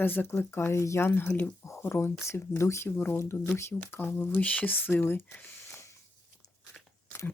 Та закликаю янголів, охоронців, духів роду, духів кави, вищі сили.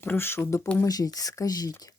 Прошу, допоможіть, скажіть,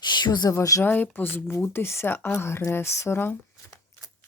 що заважає позбутися агресора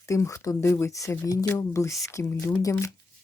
тим, хто дивиться відео, близьким людям,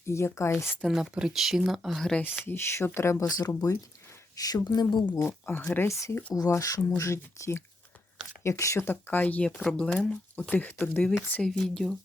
і яка істинна причина агресії, що треба зробити, щоб не було агресії у вашому житті. Якщо така є проблема у тих, хто дивиться відео,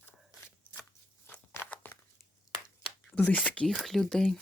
близьких людей.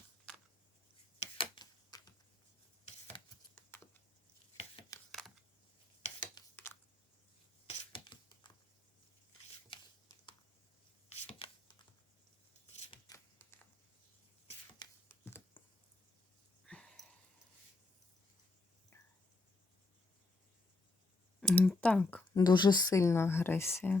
Так, дуже сильна агресія.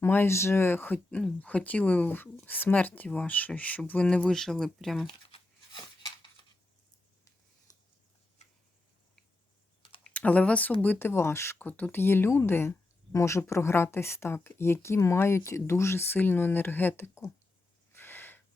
Майже ну, хотіли смерті вашої, щоб ви не вижили прям. Але вас убити важко. Тут є люди, може програтись так, які мають дуже сильну енергетику.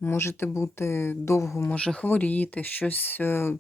Можете бути довго, може хворіти, щось е, е,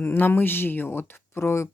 на межі, от про,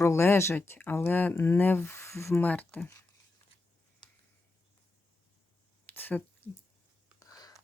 пролежать, але не вмерти. Це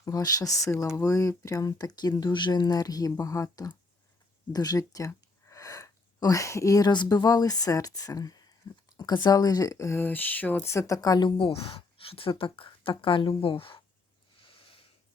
ваша сила. Ви прям такі дуже енергії багато до життя. І розбивали серце. Казали, е, що це така любов, що це так, така любов.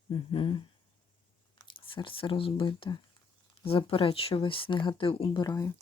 Угу. Серце розбите. Заперечую весь негатив убираю.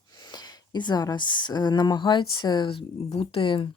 І зараз е, намагаються бути,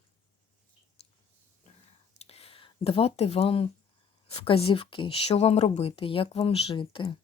давати вам вказівки, що вам робити, як вам жити.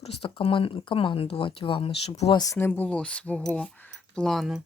Просто коман- командувати вами, щоб у вас не було свого плану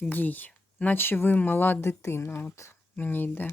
дій. Наче ви мала дитина, от мені йде.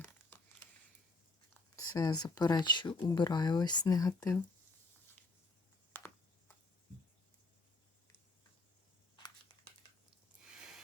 Це заперечую, убираю ось негатив.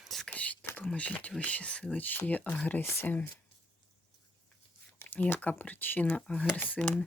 Скажіть, допоможіть вищі сили, чи є агресія? Яка причина агресивних?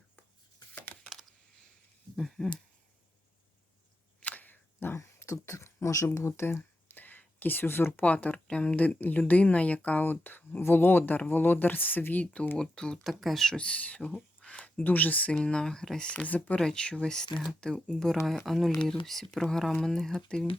Угу. Да, тут може бути якийсь узурпатор, прям людина, яка от володар, володар світу, от, от таке щось. Дуже сильна агресія. Заперечую весь негатив, убираю, анулірую всі програми негативні.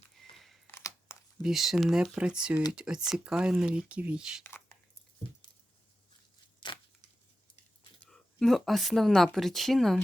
Більше не працюють, оцікаю на віки вічні. Ну, основна причина,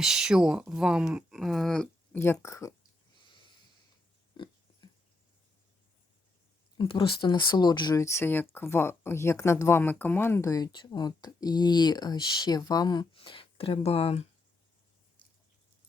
що вам е, як просто насолоджуються, як, як над вами командують. От, і е, ще вам треба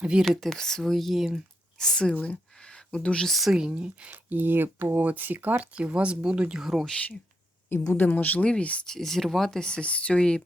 вірити в свої сили. Ви дуже сильні. І по цій карті у вас будуть гроші. І буде можливість зірватися з цієї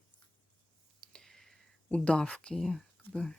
удавки. Якби.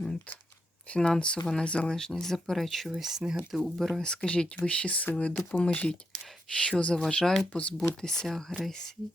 От. Фінансова незалежність. Заперечую весь негатив, убираю. Скажіть, вищі сили, допоможіть, що заважає позбутися агресії.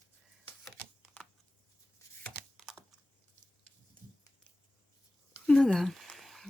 Ну да,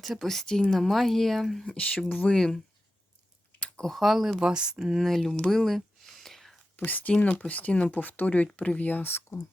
це постійна магія, щоб ви кохали, вас не любили. Постійно, постійно повторюють прив'язку.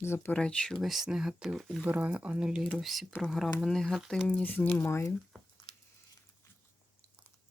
Заперечую весь негатив, убираю, анулірую всі програми негативні, знімаю.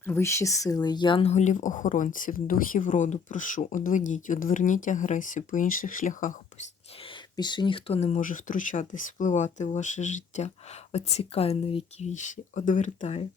Вищі сили, янголів, охоронців, духів роду, прошу, одведіть, одверніть агресію по інших шляхах. Більше ніхто не може втручатись, впливати в ваше життя. Отсікає на віки віші, одвертає.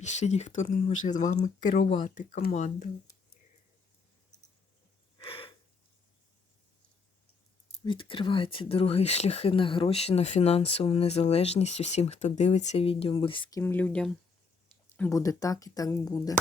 Більше ніхто не може з вами керувати, командувати. Відкриваються дороги і шляхи на гроші, на фінансову незалежність усім, хто дивиться відео, близьким людям. Буде так і так буде.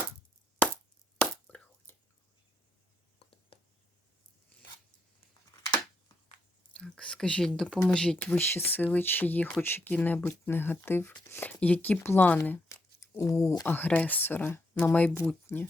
Так, скажіть, допоможіть вищі сили, чи є хоч який-небудь негатив? Які плани у агресора на майбутнє?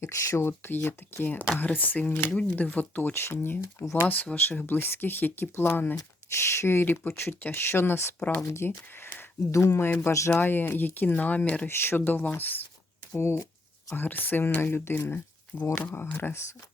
Якщо от є такі агресивні люди в оточенні, у вас, у ваших близьких, які плани, щирі почуття, що насправді думає, бажає, які наміри щодо вас у агресивної людини, ворога, агресора.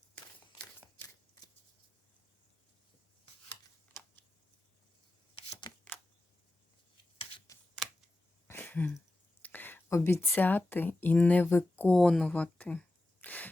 Обіцяти і не виконувати,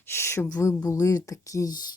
щоб ви були такий,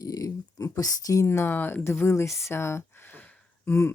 е, постійно дивилися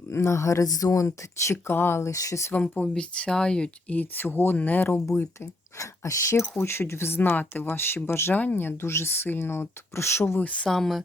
на горизонт, чекали, щось вам пообіцяють і цього не робити. А ще хочуть взнати ваші бажання дуже сильно, от, про що ви саме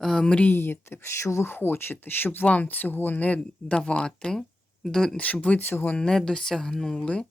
е, мрієте, що ви хочете, щоб вам цього не давати, щоб ви цього не досягнули,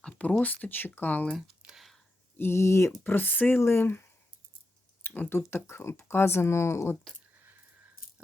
а просто чекали. І просили, тут так показано, от,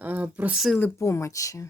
е, просили помочі.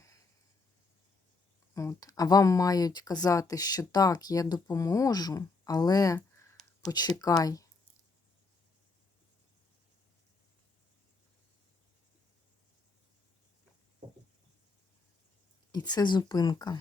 От. А вам мають казати, що так, я допоможу, але почекай. І це зупинка.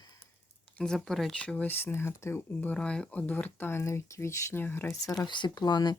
Заперечую, весь негатив убираю, одвертаю навіть вічні агресора, всі плани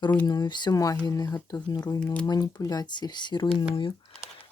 руйную, всю магію негативну руйную, маніпуляції всі руйную.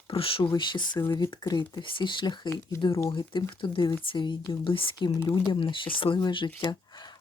Прошу вищі сили відкрити всі шляхи і дороги тим, хто дивиться відео, близьким людям на щасливе життя,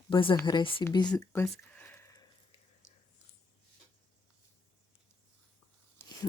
без агресії, без, без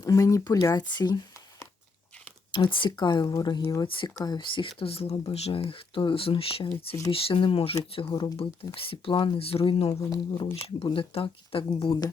маніпуляцій. Отсікаю ворогів, отсікаю всіх, хто зла бажає, хто знущається. Більше не можуть цього робити. Всі плани зруйновані ворожі. Буде так і так буде.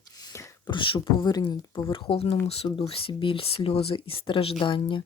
Прошу, поверніть по Верховному суду всі біль, сльози і страждання,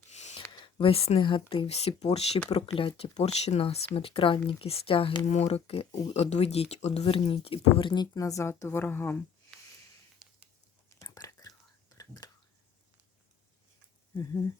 весь негатив, всі порчі і прокляття, порчі насмерть, крадніки, стяги, мороки. Одведіть, одверніть і поверніть назад ворогам. Перекриваю, перекриваю. Угу.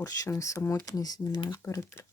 Порчену самотність знімаю, перекриваю.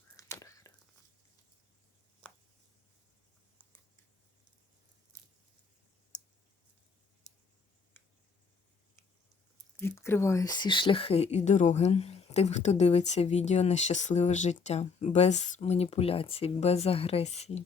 Відкриваю всі шляхи і дороги тим, хто дивиться відео на щасливе життя, без маніпуляцій, без агресії.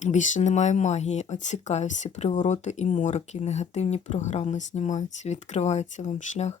Більше немає магії, оцікаю всі привороти і мороки, негативні програми знімаються, відкривається вам шлях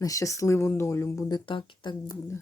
на щасливу долю. Буде так і так буде.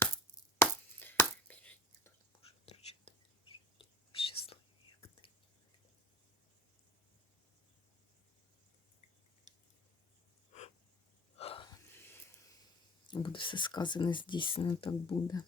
Буде все сказане, здійснено, так буде.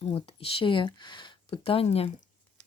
От, і ще є питання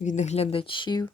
від глядачів.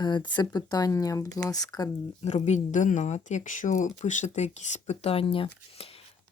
Е, Це питання, будь ласка, робіть донат, якщо пишете якісь питання.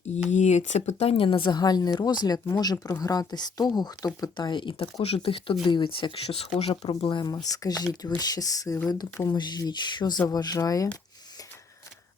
І це питання на загальний розгляд може програтись того, хто питає, і також у тих, хто дивиться, якщо схожа проблема. Скажіть вищі сили, допоможіть, що заважає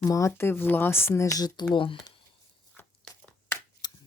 мати власне житло.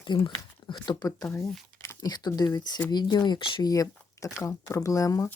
Тим, хто питає і хто дивиться відео, якщо є така проблема,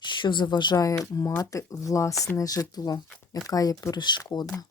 що заважає мати власне житло, яка є перешкода.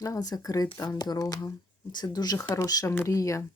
Да, закрита дорога. Це дуже хороша мрія.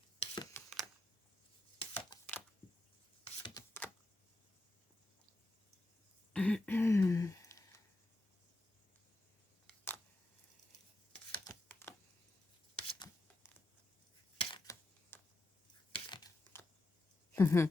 Мгм.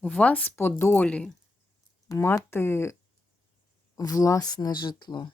У вас по долі мати власне житло.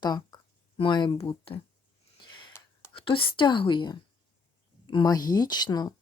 Так, має бути. Хтось стягує, магічно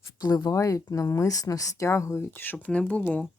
впливають, навмисно стягують, щоб не було.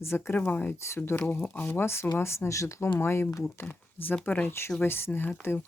Закривають цю дорогу, а у вас власне житло має бути. Заперечую весь негатив.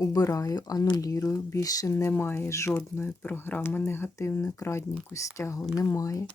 Убираю, анулірую. Більше немає жодної програми негативної крадніку стягу. Немає.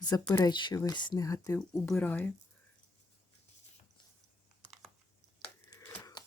Заперечую весь негатив, убираю.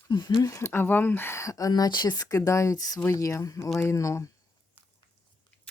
Угу. А вам, е, наче скидають своє лайно.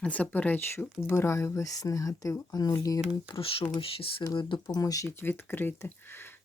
Заперечую, убираю весь негатив, анулірую, прошу вищі сили, допоможіть відкрити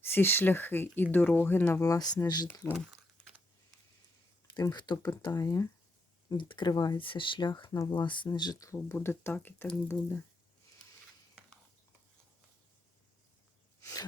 всі шляхи і дороги на власне житло. Тим, хто питає, відкривається шлях на власне житло. Буде так і так буде.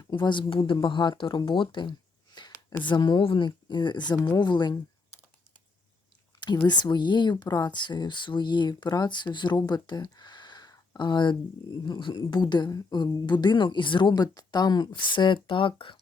У вас буде багато роботи, е, замовлень. І ви своєю працею, своєю працею зробите буде е, будинок і зробите там все так,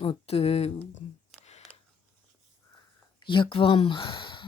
от, е, як вам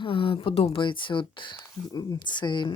е, подобається от цей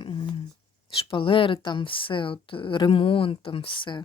шпалери, там все, от, ремонт, там все.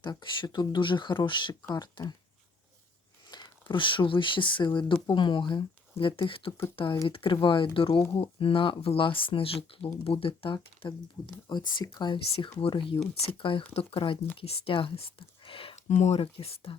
Так що тут дуже хороші карти. Прошу вищі сили, допомоги для тих, хто питає. Відкриваю дорогу на власне житло. Буде так так буде. Оцікаю всіх ворогів, оцікаю, хто крадники, стягиста, морокиста.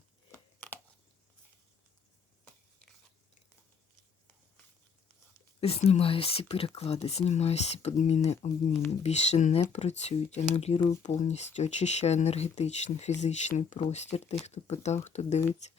Знімаю всі переклади, знімаю всі подміни, обміни. Більше не працюють. Анулірую повністю, очищаю енергетичний, фізичний простір. Тих, хто питав, хто дивиться.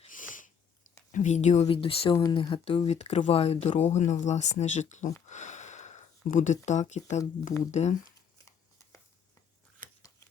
Відео від усього негативу відкриваю дорогу на власне житло. Буде так і так буде.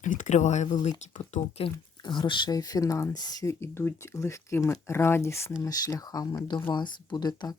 Відкриваю великі потоки грошей, фінансів, ідуть легкими, радісними шляхами до вас. Буде так.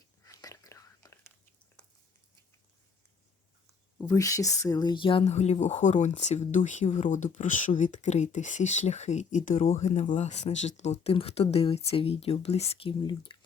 Вищі сили, янголів, охоронців, духів роду, прошу відкрити всі шляхи і дороги на власне житло. Тим, хто дивиться відео, близьким людям.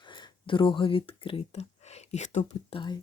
Дорога відкрита. І хто питає.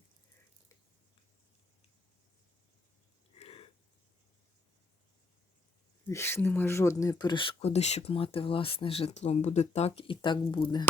Більше нема жодної перешкоди, щоб мати власне житло. Буде так і так буде.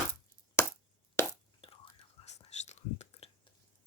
Дорога на власне житло відкрита.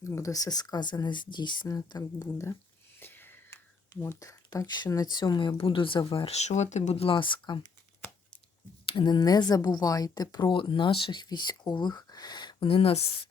Буде все сказане, здійснено, так буде. От, так що на цьому я буду завершувати. Будь ласка, не- забувайте про наших військових. Вони нас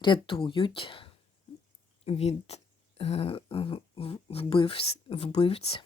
рятують від е, вбивць.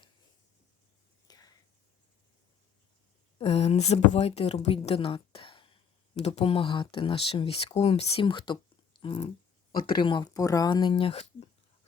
Е, Не забувайте робити донат, допомагати нашим військовим, всім, хто отримав поранення,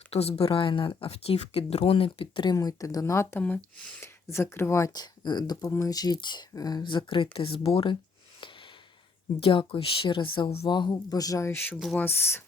хто збирає на автівки, дрони, підтримуйте донатами, закривати, е, допоможіть е, закрити збори. Дякую ще раз за увагу. Бажаю, щоб у вас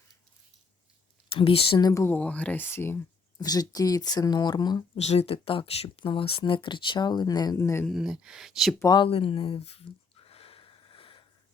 більше не було агресії. В житті це норма. Жити так, щоб на вас не кричали, не, не, не чіпали, не,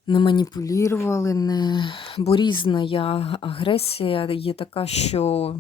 не маніпулювали. Не... Бо різна я агресія є така, що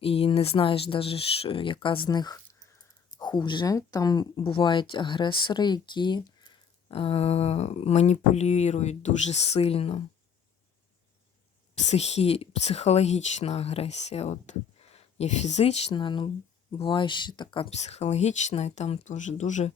і не знаєш, даже, яка з них хуже. Там бувають агресори, які е, маніпулюють дуже сильно. Психі... Психологічна агресія. От. Є фізична, ну, буває ще така психологічна, і там теж дуже.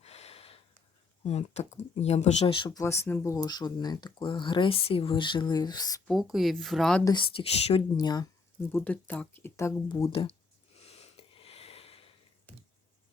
От, так, я бажаю, щоб у вас не було жодної такої агресії. Ви жили в спокої, в радості щодня. Буде так, і так буде.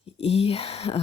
І е,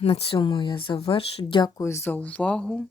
на цьому я завершу. Дякую за увагу.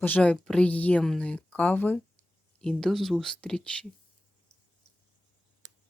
Бажаю приємної кави і до зустрічі!